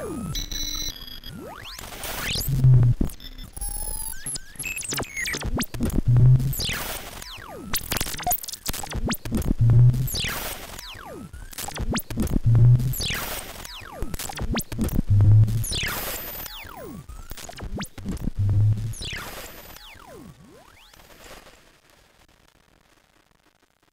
Ooh.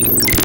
Thank you.